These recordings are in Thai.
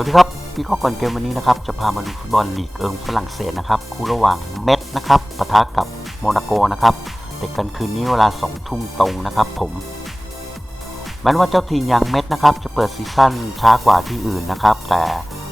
วัสดีครับพี่ข้อก่อนเกมวันนี้นะครับจะพามาดูฟุตบอลลีกเอิงฝรั่งเศสนะครับคู่ระหว่างเม็ดนะครับปะทะกับโมนาโกนะครับเตะกันคืนนี้เวลา2ทุ่มตรงนะครับผมแม้ว่าเจ้าทีมยังเม็ดนะครับจะเปิดซีซั่นช้ากว่าที่อื่นนะครับ แต่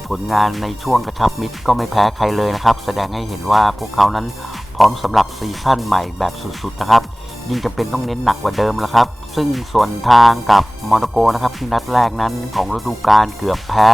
ผลงานในช่วงกระชับมิตรก็ไม่แพ้ใครเลยนะครับ แสดงให้เห็นว่าพวกเขานั้นพร้อมสำหรับซีซั่นใหม่แบบสุดๆนะครับยิ่งจำเป็นต้องเน้นหนักกว่าเดิมแล้วครับ ซึ่งส่วนทางกับโมนาโกนะครับที่นัดแรกนั้นของฤดูกาลเกือบแพ้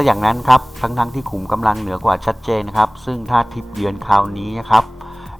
ซะอย่างนั้นครับทั้งๆทที่ขุมกำลังเหนือกว่าชัดเจนนะครับ ซึ่งถ้าทิปเยือนคราวนี้นะครับ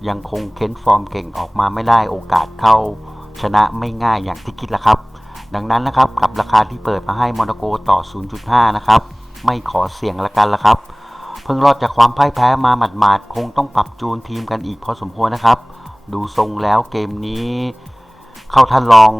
ยังคงเค้นฟอร์มเก่งออกมาไม่ได้โอกาสเข้าชนะไม่ง่ายอย่างที่คิดละครับ ดังนั้นนะครับกับราคาที่เปิดมาให้โมนาโกต่อ 0.5 นะครับไม่ขอเสี่ยงละกันละครับ เพิ่งรอดจากความพ่ายแพ้มาหมาดๆคงต้องปรับจูนทีมกันอีกพอสมควรนะครับ ดูทรงแล้วเกมนี้ เข้าท่านรอง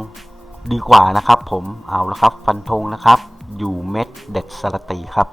ดีกว่านะครับ ผมเอาละครับ ฟันธงนะครับ อยู่เม็ด เด็ดสรตีครับ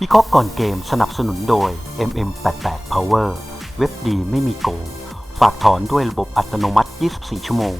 วิเคราะห์ก่อนเกมสนับสนุนโดย MM88 Power เว็บดีไม่มีโกง ฝากถอนด้วยระบบอัตโนมัติ 24 ชั่วโมง